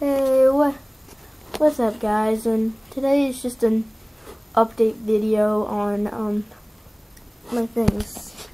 Hey, what, what's up, guys? And today is just an update video on um my things.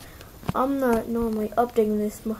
I'm not normally updating this, you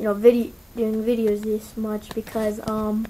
know, video doing videos this much because um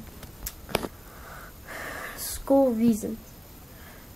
school reasons.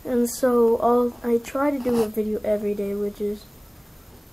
And so I'll I try to do a video every day, which is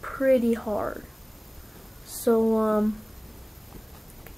pretty hard. So um.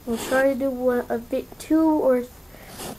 We'll try to do one, a bit two or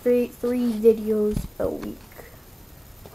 three three videos a week,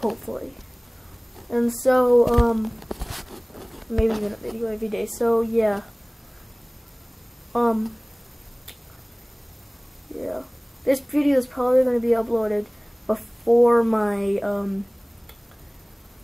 hopefully. And so um maybe even a video every day. So yeah. Um yeah. This video is probably going to be uploaded before my um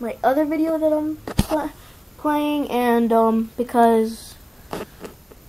my other video that I'm pl playing and um because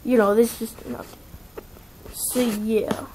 you know, this is just nothing. So yeah.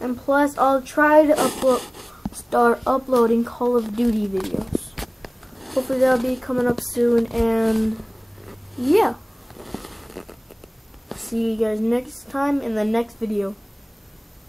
And plus I'll try to upload start uploading Call of Duty videos. Hopefully that'll be coming up soon and yeah. See you guys next time in the next video.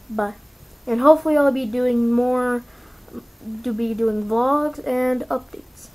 Bye. And hopefully I'll be doing more to be doing vlogs and updates.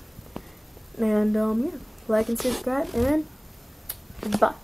And um yeah, like and subscribe and bye.